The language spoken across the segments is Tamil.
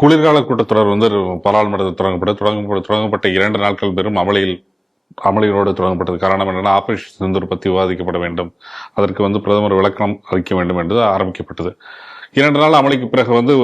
குளிர்கால கூட்டத்தொடர் வந்து பாராளுமன்றத்தில் தொடங்கப்பட்ட தொடங்கப்பட்ட தொடங்கப்பட்ட இரண்டு நாட்கள் பெரும் அமளியில் அமளிகளோடு தொடங்கப்பட்டது. காரணம் என்னென்னா ஆபரேஷன் சிந்தூர் பற்றி விவாதிக்கப்பட வேண்டும். அதற்கு வந்து பிரதமர் விளக்கம் அளிக்க வேண்டும் என்று ஆரம்பிக்கப்பட்டது. இரண்டு நாள் அமளிக்கு பிறகு வந்து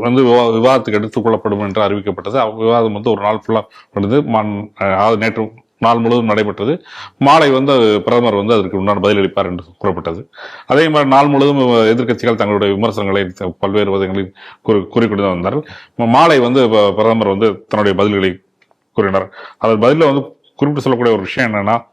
வந்து விவா- விவாதத்துக்கு எடுத்துக்கொள்ளப்படும் என்று அறிவிக்கப்பட்டது. அவ் விவாதம் வந்து ஒரு நாள் ஃபுல்லாக நடந்து மண் நேற்று நாள் முழுவதும் நடைபெற்றது. மாலை வந்து பிரதமர் வந்து அதற்கு உண்டான பதிலளிப்பார் என்று கூறப்பட்டது. அதே மாதிரி நாள் முழுவதும் எதிர்க்கட்சிகள் தங்களுடைய விமர்சனங்களை பல்வேறு விதங்களில் கூறி கூறிக்கொண்டு தான் வந்தார்கள். மாலை வந்து ப- பிரதமர் வந்து தன்னுடைய பதில்களை கூறினார். அதன் பதிலில் வந்து குறிப்பிட்டு சொல்லக்கூடிய ஒரு விஷயம் என்னன்னா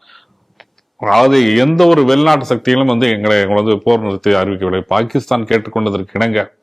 அதாவது எந்த ஒரு வெளிநாட்டு சக்திகளும் வந்து எங்களை எங்களை வந்து போர் நிறுத்தி அறிவிக்கவில்லை. பாகிஸ்தான் கேட்டுக்கொண்டதற்கு இணங்க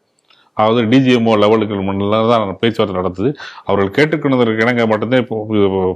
அதாவது டிஜிஎம்ஓ லெவலுக்கு முன்னெல்லாம் தான் பேச்சுவார்த்தை நடந்தது. அவர்கள் கேட்டுக்கொண்டதற்கு இணங்க மட்டும்தான் இப்போ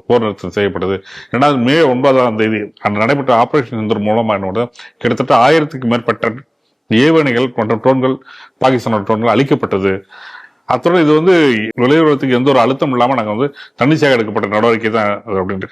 போர் நிறுத்தம் செய்யப்பட்டது. ரெண்டாவது மே ஒன்பதாம் தேதி அந்த நடைபெற்ற ஆபரேஷன் இந்த மூலமாக என்னோட கிட்டத்தட்ட ஆயிரத்துக்கு மேற்பட்ட ஏவணிகள் மற்றும் ட்ரோன்கள் பாகிஸ்தானோட ட்ரோன்கள் அழிக்கப்பட்டது. அத்துடன் இது வந்து வெளியுறவுத்துக்கு எந்த ஒரு அழுத்தம் இல்லாமல் நாங்கள் வந்து தன்னிச்சையாக எடுக்கப்பட்ட நடவடிக்கை தான் அப்படின்ட்டு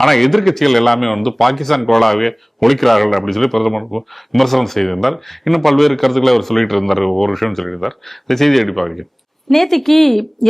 ஆனா எதிர்க்கட்சிகள் எல்லாமே வந்து பாகிஸ்தான் கோலாவே ஒழிக்கிறார்கள் அப்படின்னு சொல்லி பிரதமர் விமர்சனம் செய்திருந்தார். இன்னும் பல்வேறு கருத்துக்களை அவர் சொல்லிட்டு இருந்தார். ஒரு விஷயம் சொல்லியிருந்தார். இந்த செய்தி எப்படி நேத்திக்கு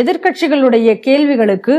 எதிர்க்கட்சிகளுடைய கேள்விகளுக்கு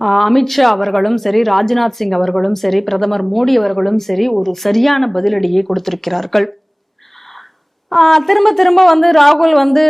ஆஹ், அமித்ஷா அவர்களும் சரி ராஜ்நாத் சிங் அவர்களும் சரி பிரதமர் மோடி அவர்களும் சரி ஒரு சரியான பதிலடியை கொடுத்திருக்கிறார்கள். ஆஹ், திரும்ப திரும்ப வந்து ராகுல் வந்து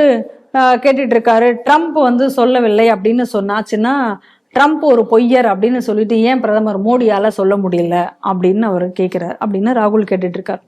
கேட்டுட்டு இருக்காரு ட்ரம்ப் வந்து சொல்லவில்லை அப்படின்னு சொன்னாச்சுன்னா ட்ரம்ப் ஒரு பொய்யர் அப்படின்னு சொல்லிட்டு ஏன் பிரதமர் மோடியால சொல்ல முடியல அப்படின்னு அவர் கேட்கிறார் அப்படின்னு ராகுல் கேட்டுட்டு இருக்கார்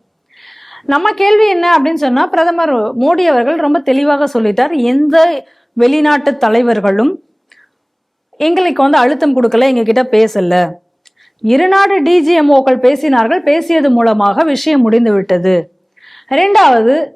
நம்ம கேள்வி என்ன அப்படின்னு சொன்னா பிரதமர் மோடி அவர்கள் ரொம்ப தெளிவாக சொல்லிட்டார். எந்த வெளிநாட்டு தலைவர்களும் எங்களுக்கு வந்து அழுத்தம் கொடுக்கல எங்க கிட்ட பேசல. இருநாடு டிஜிஎம்ஓக்கள் பேசினார்கள் பேசியது மூலமாக விஷயம் முடிந்து விட்டது ரெண்டாவது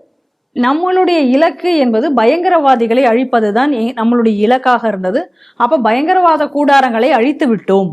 நம்மளுடைய இலக்கு என்பது பயங்கரவாதிகளை அழிப்பதுதான் எ- நம்மளுடைய இலக்காக இருந்தது. அப்போ பயங்கரவாத கூடாரங்களை அழித்து விட்டோம்.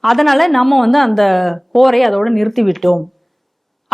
அதனால நம்ம வந்து அந்த போரை அதோடு நிறுத்தி விட்டோம்.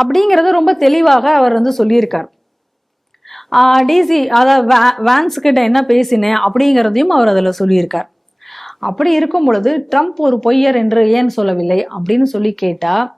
அப்படிங்கிறது ரொம்ப தெளிவாக அவர் வந்து சொல்லியிருக்கார். டிசி அதாவது வே- வேன்ஸ்கிட்ட என்ன பேசினேன் அப்படிங்கிறதையும் அவர் அதில் சொல்லியிருக்கார். அப்படி இருக்கும் பொழுது ட்ரம்ப் ஒரு பொய்யர் என்று ஏன் சொல்லவில்லை? அப்படின்னு சொல்லி கேட்டால்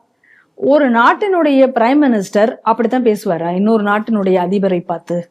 ஒரு நாட்டினுடைய பிரைம் மினிஸ்டர் அப்படித்தான் பேசுவாரா? இன்னொரு நாட்டினுடைய அதிபரை பார்த்து.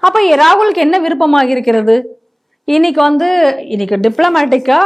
அப்ப ராகுலுக்கு என்ன விருப்பமாக இருக்கிறது? இன்னைக்கு வந்து இன்னைக்கு டிப்ளமேட்டிக்கா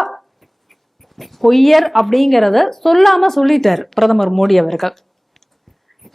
பொய்யர் அப்படிங்கிறத சொல்லாம சொல்லிட்டார் பிரதமர் மோடி அவர்கள்.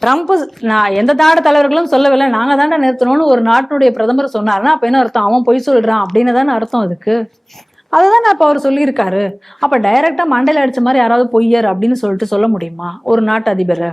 ட்ரம்ப் நான் எந்த நாடு தலைவர்களும் சொல்லவில்லை நாங்க தாண்டா நிறுத்தணும்னு ஒரு நாட்டினுடைய பிரதமர் சொன்னாருன்னா அப்ப என்ன அர்த்தம்? அவன் பொய் சொல்றான் அப்படின்னு தானே அர்த்தம் அதுக்கு. அதுதான் இப்போ அவர் சொல்லியிருக்காரு. அப்போ டைரக்டா மண்டையில் அடித்த மாதிரி யாராவது பொய்யர் அப்படின்னு சொல்லிட்டு சொல்ல முடியுமா? ஒரு நாட்டு அதிபரை.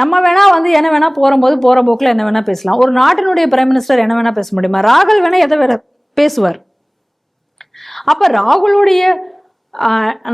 நம்ம வேணா வந்து என்ன வேணா போகும்போது போகிற போக்கில் என்ன வேணா பேசலாம். ஒரு நாட்டினுடைய பிரைம் மினிஸ்டர் என்ன வேணா பேச முடியுமா? ராகுல் வேணா எதை வேற பேசுவார். அப்போ ராகுலுடைய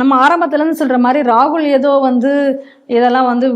நம்ம ஆரம்பத்துலேருந்து சொல்கிற சொல்ற மாதிரி ராகுல் ஏதோ வந்து இதெல்லாம் வந்து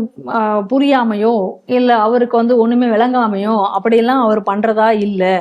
புரியாமையோ இல்லை அவருக்கு வந்து ஒண்ணுமே விளங்காமையோ அப்படியெல்லாம் அவர் பண்றதா இல்லை.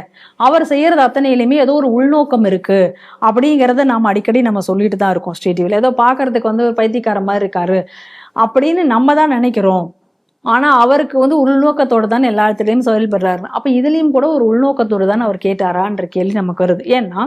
அவர் செய்யறது அத்தனையிலுமே ஏதோ ஒரு உள்நோக்கம் இருக்கு. அப்படிங்கிறத நாம் அடிக்கடி நம்ம சொல்லிட்டு தான் இருக்கோம் ஸ்டேட் டிவியில் ஏதோ பாக்குறதுக்கு வந்து ஒரு பைத்தியக்கார மாதிரி இருக்காரு அப்படின்னு நம்ம தான் நினைக்கிறோம். ஆனால் அவருக்கு வந்து உள்நோக்கத்தோடு தான் எல்லா இடத்துலையும் செயல்படுறாரு. அப்போ இதுலேயும் கூட ஒரு உள்நோக்கத்தோடு தான் அவர் கேட்டாரான்ற கேள்வி நமக்கு வருது. ஏன்னா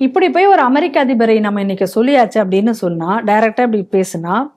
இப்படி போய் ஒரு அமெரிக்க அதிபரை நம்ம இன்னைக்கு சொல்லியாச்சு அப்படின்னு சொன்னா டைரக்டா இப்படி பேசுனா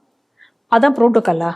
அதான் புரோட்டோக்கல்லா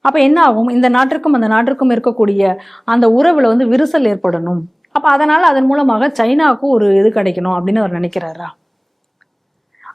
அப்ப என்ன ஆகும்? இந்த நாட்டிற்கும் அந்த நாட்டிற்கும் இருக்கக்கூடிய அந்த உறவுல வந்து விரிசல் ஏற்படணும். அப்ப அதனால அதன் மூலமாக சைனாவுக்கும் ஒரு இது கிடைக்கணும் அப்படின்னு அவர் நினைக்கிறாரா?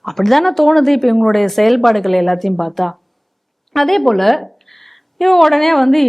அப்படிதானே தோணுது இப்ப இவங்களுடைய செயல்பாடுகள் எல்லாத்தையும் பார்த்தா. அதே போல இவங்க உடனே வந்து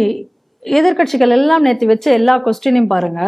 எதிர்க்கட்சிகள் எல்லாம் நேற்று வச்ச எல்லா கொஸ்டினையும் பாருங்க.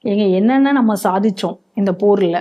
எங்க என்னென்ன நம்ம சாதிச்சோம் இந்த போர்ல?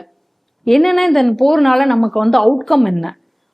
என்னென்ன இந்த போர்னால நமக்கு வந்து அவுட்கம் என்ன?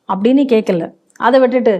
அப்படின்னு கேட்கல அதை விட்டுட்டு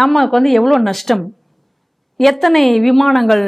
நமக்கு வந்து எவ்வளோ நஷ்டம்? எத்தனை விமானங்கள்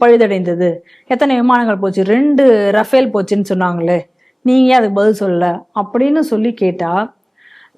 பழுதடைந்தது? எத்தனை விமானங்கள் போச்சு? ரெண்டு ரஃபேல் போச்சுன்னு சொன்னாங்களே நீங்கள் ஏன் அதுக்கு பதில் சொல்ல அப்படின்னு சொல்லி கேட்டால்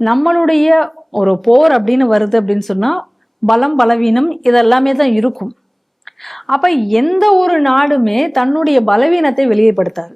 நம்மளுடைய ஒரு போர் அப்படின்னு வருது அப்படின்னு சொன்னால் பலம் பலவீனம் இதெல்லாமே தான் இருக்கும். அப்போ எந்த ஒரு நாடுமே தன்னுடைய பலவீனத்தை வெளியேப்படுத்தாது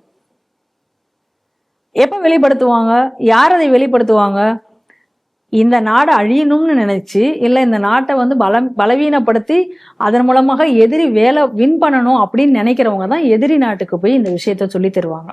எப்போ வெளிப்படுத்துவாங்க? யார் அதை வெளிப்படுத்துவாங்க? இந்த நாடு அழியணும்னு நினைச்சு இல்லை இந்த நாட்டை வந்து பலம் பலவீனப்படுத்தி அதன் மூலமாக எதிரி வேலை வின் பண்ணணும் அப்படின்னு நினைக்கிறவங்க தான் எதிரி நாட்டுக்கு போய் இந்த விஷயத்த சொல்லி தருவாங்க.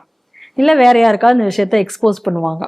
இல்லை வேற யாருக்காவது இந்த விஷயத்த எக்ஸ்போஸ் பண்ணுவாங்க.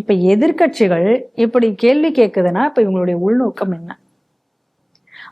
இப்போ எதிர்க்கட்சிகள் இப்படி கேள்வி கேட்குதுன்னா இப்போ இவங்களுடைய உள்நோக்கம் என்ன?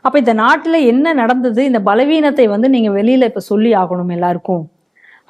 அப்போ இந்த நாட்டில் என்ன நடந்தது? இந்த பலவீனத்தை வந்து நீங்கள் வெளியில் இப்போ சொல்லி ஆகணும் எல்லாருக்கும்.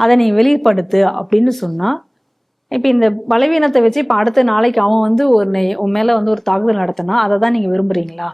அதை நீங்கள் வெளிப்படுத்து அப்படின்னு சொன்னால் இப்போ இந்த பலவீனத்தை வச்சு இப்போ அடுத்த நாளைக்கு அவன் வந்து ஒரு உன் மேல வந்து ஒரு தாக்குதல் நடத்தினா அதை தான் நீங்க விரும்புறீங்களா?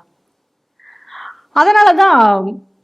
அதனால தான்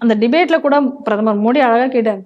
அந்த டிபேட்ல கூட பிரதமர் மோடி அழகா கேட்டார்.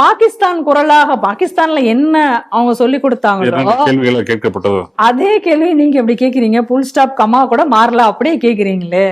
பாகிஸ்தான் குரலாக பாகிஸ்தான்ல என்ன அவங்க சொல்லி கொடுத்தாங்களோ? கேட்கப்பட்டது? அதே கேள்வி நீங்க எப்படி கேக்குறீங்க. புல் ஸ்டாப் கமா கூட மாறல அப்படியே கேக்குறீங்களே.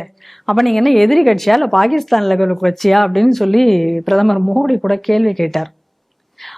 அப்ப நீங்க என்ன எதிரி கட்சியா இல்ல பாகிஸ்தான்ல கட்சியா அப்படின்னு சொல்லி பிரதமர் மோடி கூட கேள்வி கேட்டார்.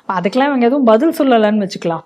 அதுக்கெல்லாம் இவங்க எதுவும் பதில் சொல்லலன்னு வச்சுக்கலாம்.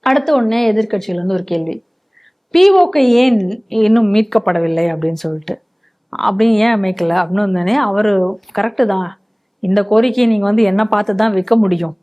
அடுத்த உடனே எதிர்கட்சியிலேருந்து ஒரு கேள்வி. பிஓக்கு ஏன் இன்னும் மீட்கப்படவில்லை அப்படின்னு சொல்லிட்டு. அப்படின்னு ஏன் அமைக்கல? அப்படின்னு வந்தோடனே அவரு கரெக்டு தான். இந்த கோரிக்கையை நீங்க வந்து என்ன பார்த்து தான் வைக்க முடியும்.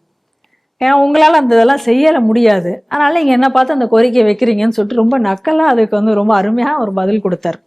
ஏன்னா உங்களால் அந்த இதெல்லாம் செய்யலை முடியாது. அதனால நீங்க என்ன பார்த்து அந்த கோரிக்கையை வைக்கிறீங்கன்னு சொல்லிட்டு ரொம்ப நக்கலாக அதுக்கு வந்து ரொம்ப அருமையா ஒரு பதில் கொடுத்தார்.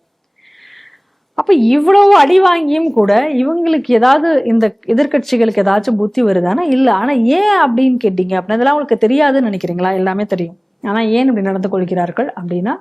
அப்ப இவ்வளவு அடி வாங்கியும் கூட இவங்களுக்கு ஏதாவது இந்த எதிர்க்கட்சிகளுக்கு ஏதாச்சும் புத்தி வருதானா? இல்ல. ஆனா ஏன் அப்படின்னு கேட்டீங்க? அப்படின்னா இதெல்லாம் உங்களுக்கு தெரியாதுன்னு நினைக்கிறீங்களா? எல்லாமே தெரியும். ஆனா ஏன் இப்படி நடந்து கொள்கிறார்கள் அப்படின்னா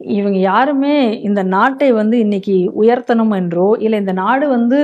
இவங்க யாருமே இந்த நாட்டை வந்து இன்னைக்கு உயர்த்தணும் என்றோ இல்லை இந்த நாடு வந்து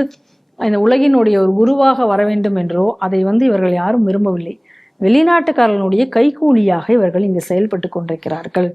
இந்த உலகினுடைய ஒரு உருவாக வர வேண்டும் என்றோ அதை வந்து இவர்கள் யாரும் விரும்பவில்லை. வெளிநாட்டுக்காரர்களுடைய கைக்கூலியாக இவர்கள் இங்கு செயல்பட்டு கொண்டிருக்கிறார்கள்.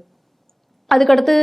அதுக்கடுத்து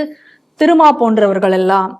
திருமா போன்றவர்கள் எல்லாம்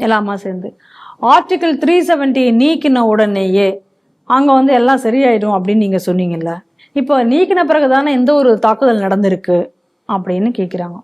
எல்லாமா சேர்ந்து. ஆர்டிக்கிள் த்ரீ செவன்ட்டியை நீக்கின உடனேயே அங்கே வந்து எல்லாம் சரியாயிடும் அப்படின்னு நீங்கள் சொன்னீங்கல்ல. இப்போ நீக்கின பிறகு தானே எந்த ஒரு தாக்குதல் நடந்திருக்கு அப்படின்னு கேட்குறாங்க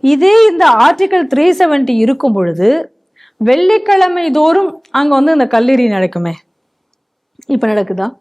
இதே இந்த ஆர்டிக்கிள் த்ரீ செவன்ட்டி இருக்கும் பொழுது வெள்ளிக்கிழமை தோறும் அங்கே வந்து இந்த கல்லீரி நடக்குமே. இப்போ நடக்குதா?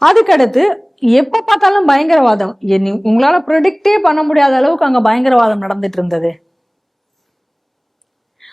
அதுக்கடுத்து எப்போ பார்த்தாலும் பயங்கரவாதம். எ- நீ- உங்களால ப்ரெடிக்டே பண்ண முடியாத அளவுக்கு அங்கே பயங்கரவாதம் நடந்துட்டு இருந்தது.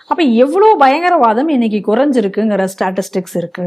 அப்போ எவ்வளோ பயங்கரவாதம் இன்னைக்கு குறைஞ்சிருக்குங்கிற ஸ்டாட்டிஸ்டிக்ஸ் இருக்கு.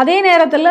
அதே நேரத்தில்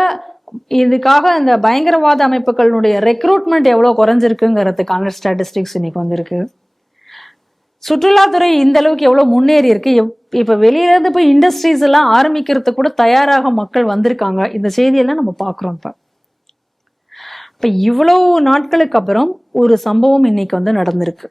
இதுக்காக இந்த பயங்கரவாத அமைப்புகளுடைய ரெக்ரூட்மெண்ட் எவ்வளோ குறைஞ்சிருக்குங்கிறதுக்கான ஸ்டாட்டிஸ்டிக்ஸ் இன்னைக்கு வந்திருக்கு. சுற்றுலாத்துறை இந்த அளவுக்கு எவ்வளோ முன்னேறி இருக்கு. எப் இப்போ வெளியிலேருந்து போய் இண்டஸ்ட்ரீஸ் எல்லாம் ஆரம்பிக்கிறதுக்கு கூட தயாராக மக்கள் வந்திருக்காங்க. இந்த செய்தியெல்லாம் நம்ம பார்க்குறோம் இப்போ. இப்போ இவ்வளவு நாட்களுக்கு அப்புறம் ஒரு சம்பவம் இன்னைக்கு வந்து நடந்திருக்கு.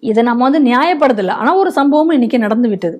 இதை நம்ம வந்து நியாயப்படுத்தல. ஆனால் ஒரு சம்பவம் இன்னைக்கு நடந்து விட்டது.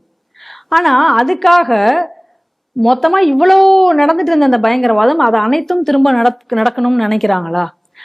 ஆனால் அதுக்காக மொத்தமாக இவ்வளோ நடந்துட்டு இருந்த அந்த பயங்கரவாதம் அதை அனைத்தும் திரும்ப நடக் நடக்கணும்னு நினைக்கிறாங்களா?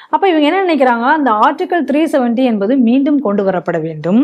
அப்போ இவங்க என்ன நினைக்கிறாங்க அந்த ஆர்டிகல் த்ரீ செவன்டி என்பது மீண்டும் கொண்டு வரப்பட வேண்டும்.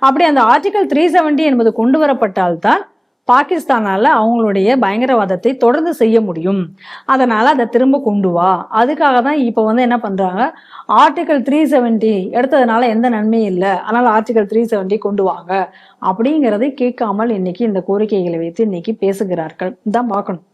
அப்படி அந்த ஆர்டிகல் த்ரீ செவன்டி என்பது கொண்டு வரப்பட்டால்தான் பாகிஸ்தானால அவங்களுடைய பயங்கரவாதத்தை தொடர்ந்து செய்ய முடியும். அதனால அதை திரும்ப கொண்டு வா. அதுக்காக தான் இப்போ வந்து என்ன பண்றாங்க? ஆர்டிகல் த்ரீ செவன்டி எடுத்ததுனால எந்த நன்மையும் இல்லை. அதனால ஆர்டிகல் த்ரீ செவன்டி கொண்டு வாங்க. அப்படிங்கிறதை கேட்காமல் இன்னைக்கு இந்த கோரிக்கைகளை வைத்து இன்னைக்கு பேசுகிறார்கள். தான் பார்க்கணும்.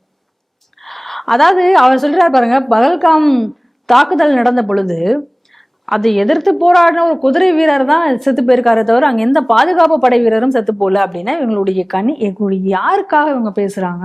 அதாவது அவர் சொல்றாரு பாருங்க பகல்காம் தாக்குதல் நடந்த பொழுது அதை எதிர்த்து போராடின ஒரு குதிரை வீரர் தான் செத்து போயிருக்காரு தவிர அங்கே எந்த பாதுகாப்பு படை வீரரும் செத்து போகல அப்படின்னா இவங்களுடைய கண்ணி இவங்களுடைய யாருக்காக இவங்க பேசுறாங்க?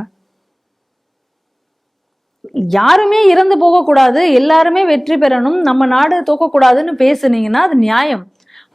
யாருமே இறந்து போகக்கூடாது எல்லாருமே வெற்றி பெறணும் நம்ம நாடு தோக்கக்கூடாதுன்னு பேசுனீங்கன்னா அது நியாயம்.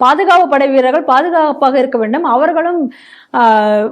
பாதுகாப்பு படை வீரர்கள் பாதுகாப்பாக இருக்க வேண்டும் அவர்களும்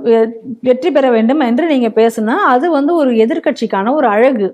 வெ- வெற்றி பெற வேண்டும் என்று நீங்க பேசுனா அது வந்து ஒரு எதிர்க்கட்சிக்கான ஒரு அழகு.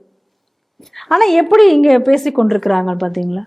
ஆனா எப்படி இங்க பேசி கொண்டிருக்கிறாங்க பாத்தீங்களா?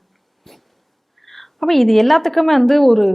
அப்ப இது எல்லாத்துக்குமே வந்து ஒரு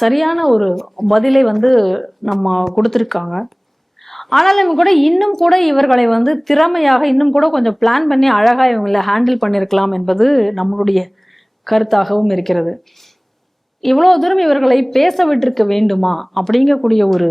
சரியான ஒரு பதிலை வந்து நம்ம கொடுத்துருக்காங்க. ஆனாலும் கூட இன்னும் கூட இவர்களை வந்து திறமையாக இன்னும் கூட கொஞ்சம் பிளான் பண்ணி அழகாக இவங்களை ஹேண்டில் பண்ணியிருக்கலாம் என்பது நம்மளுடைய கருத்தாகவும் இருக்கிறது. இவ்வளோ தூரம் இவர்களை பேச விட்டிருக்க வேண்டுமா? அப்படிங்கக்கூடிய ஒரு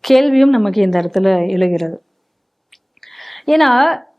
கேள்வியும் நமக்கு இந்த இடத்துல எழுகிறது. ஏன்னா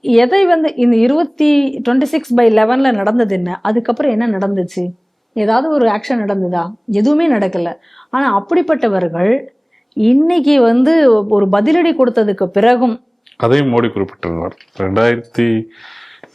எதை வந்து இந்த இருபத்தி டுவெண்ட்டி சிக்ஸ் பை லெவனில் நடந்தது என்ன? அதுக்கப்புறம் என்ன நடந்துச்சு? ஏதாவது ஒரு ஆக்ஷன் நடந்ததா? எதுவுமே நடக்கல. ஆனா அப்படிப்பட்டவர்கள் இன்னைக்கு வந்து ஒரு பதிலடி கொடுத்ததுக்கு பிறகும் அதையும் மோடி குறிப்பிட்டிருந்தார். ரெண்டாயிரத்தி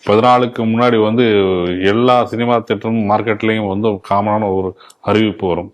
பதினாலுக்கு முன்னாடி வந்து எல்லா சினிமா தேட்டரும் மார்க்கெட்லேயும் வந்து காமனான ஒரு அறிவிப்பு வரும்.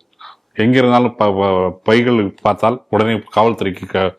எங்கே இருந்தாலும் ப- ப- பைகள் பார்த்தால் உடனே காவல்துறைக்கு க-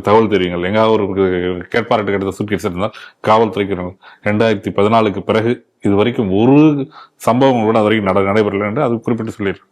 தகவல் தெரியுங்கள் எங்காவது ஒரு கேட்பாரட்டு கிடைத்த சூட்கேஸ் இருந்தால் காவல்துறைக்கு ரெண்டாயிரத்தி பதினாலுக்கு பிறகு இது வரைக்கும் ஒரு சம்பவம் கூட அது வரைக்கும் நட நடைபெறலை என்று அது குறிப்பிட்டு சொல்லியிருக்காரு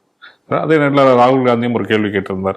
அதே நேரத்தில் ராகுல் காந்தியும் ஒரு கேள்வி கேட்டிருந்தார்.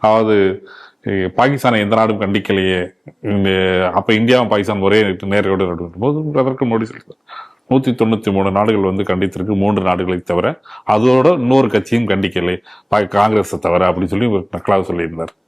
அதாவது பாகிஸ்தானை எந்த நாடும் கண்டிக்கலையே. இந்த அப்போ இந்தியாவும் பாகிஸ்தான் ஒரே நேரோடு நடுவர் போது அதற்கு மோடி சொல்லியிருந்தார் நூற்றி தொண்ணூற்றி மூணு நாடுகள் வந்து கண்டித்திருக்கு மூன்று நாடுகளை தவிர அதோட இன்னொரு கட்சியும் கண்டிக்கலை. பா- காங்கிரஸை தவிர அப்படி சொல்லி ஒரு நக்கலாக சொல்லியிருந்தார்.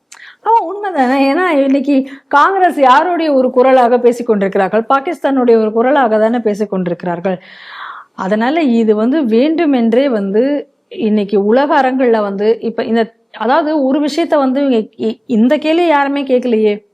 உண்மைதானே? ஏன்னா இன்னைக்கு காங்கிரஸ் யாருடைய ஒரு குரலாக பேசிக்கொண்டிருக்கிறார்கள்? பாகிஸ்தானுடைய ஒரு குரலாக தானே பேசிக்கொண்டிருக்கிறார்கள். அதனால இது வந்து வேண்டுமென்றே வந்து இன்னைக்கு உலக அரங்கில் வந்து இப்ப இந்த அதாவது ஒரு விஷயத்த வந்து இ- இந்த கேள்வி யாருமே கேட்கலையே.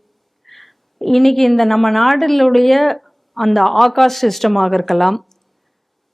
இன்னைக்கு இந்த நம்ம நாடுகளுடைய அந்த ஆகாஷ் சிஸ்டமாக இருக்கலாம்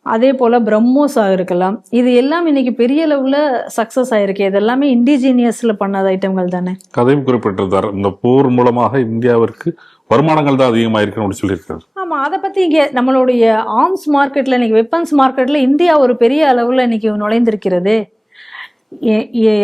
அதே போல பிரம்மோஸாக இருக்கலாம் இது எல்லாம் இன்னைக்கு பெரிய அளவுல சக்சஸ் ஆயிருக்கு. இது எல்லாமே இண்டிஜீனியஸ்ல பண்ணாத ஐட்டங்கள் தானே? கதையும் குறிப்பிட்டிருந்தார். இந்த போர் மூலமாக இந்தியாவிற்கு வருமானங்கள் தான் அதிகமாயிருக்குன்னு அப்படி சொல்லியிருக்காரு. ஆமா அதை பத்தி இங்க நம்மளுடைய ஆர்ம்ஸ் மார்க்கெட்ல இன்னைக்கு வெப்பன்ஸ் மார்க்கெட்ல இந்தியா ஒரு பெரிய அளவுல இன்னைக்கு நுழைந்திருக்கிறது.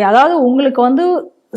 அதாவது உங்களுக்கு வந்து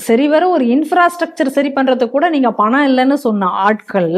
சரிவர ஒரு இன்ஃப்ராஸ்ட்ரக்சர் சரி பண்றதுக்கு கூட நீங்க பணம் இல்லைன்னு சொன்ன ஆட்கள்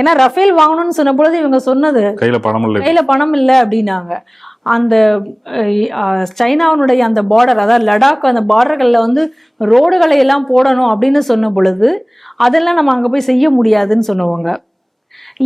ஏன்னா ரஃபேல் வாங்கணும்னு சொன்ன பொழுது இவங்க சொன்னது கையில பணம் இல்லை. கையில பணம் இல்லை அப்படின்னாங்க. அந்த சைனாவினுடைய அந்த பார்டர் அதாவது லடாக் அந்த பார்டர்கள்ல வந்து ரோடுகளை எல்லாம் போடணும் அப்படின்னு சொன்ன பொழுது அதெல்லாம் நம்ம அங்க போய் செய்ய முடியாதுன்னு சொன்னவங்க.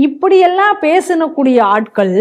இப்படியெல்லாம் பேசக்கூடிய ஆட்கள்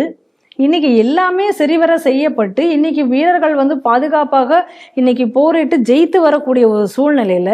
இன்னைக்கு எல்லாமே சரிவர செய்யப்பட்டு இன்னைக்கு வீரர்கள் வந்து பாதுகாப்பாக இன்னைக்கு போரிட்டு ஜெயித்து வரக்கூடிய ஒரு சூழ்நிலையில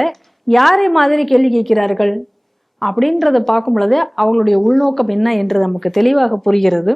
யாரை மாதிரி கேள்வி கேட்கிறார்கள்? அப்படின்றத பார்க்கும் பொழுது அவங்களுடைய உள்நோக்கம் என்ன என்று நமக்கு தெளிவாக புரிகிறது.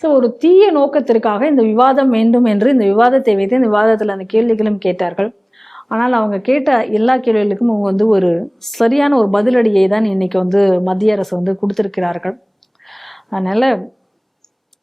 ஸோ ஒரு தீய நோக்கத்திற்காக இந்த விவாதம் வேண்டும் என்று இந்த விவாதத்தை வைத்து இந்த விவாதத்தில் அந்த கேள்விகளும் கேட்டார்கள். ஆனால் அவங்க கேட்ட எல்லா கேள்விகளுக்கும் அவங்க வந்து ஒரு சரியான ஒரு பதிலடியை தான் இன்னைக்கு வந்து மத்திய அரசு வந்து கொடுத்திருக்கிறார்கள். அதனால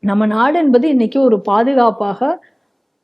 நம்ம நாடு என்பது இன்னைக்கு ஒரு பாதுகாப்பாக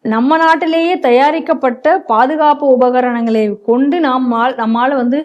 நம்ம நாட்டிலேயே தயாரிக்கப்பட்ட பாதுகாப்பு உபகரணங்களை கொண்டு நம்மால் வந்து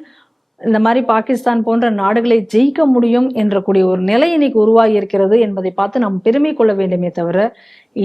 இந்த மாதிரி பாகிஸ்தான் போன்ற நாடுகளை ஜெயிக்க முடியும் என்ற கூடிய ஒரு நிலை இன்னைக்கு உருவாகி இருக்கிறது என்பதை பார்த்து நாம் பெருமை கொள்ள வேண்டுமே தவிர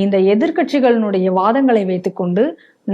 இந்த எதிர்க்கட்சிகளினுடைய வாதங்களை வைத்துக்கொண்டு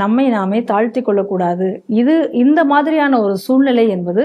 நம்மை நாமே தாழ்த்தி கொள்ளக்கூடாது. இது இந்த மாதிரியான ஒரு சூழ்நிலை என்பது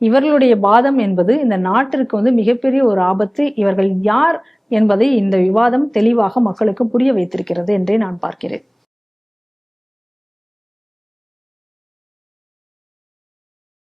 இவர்களுடைய வாதம் என்பது இந்த நாட்டிற்கு வந்து மிகப்பெரிய ஒரு ஆபத்து. இவர்கள் யார் என்பதை இந்த விவாதம் தெளிவாக மக்களுக்கு புரிய வைத்திருக்கிறது என்றே நான் பார்க்கிறேன்.